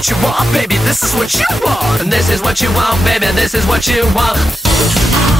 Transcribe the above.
what you want, baby, this is what you want. And this is what you want, baby, this is what you want.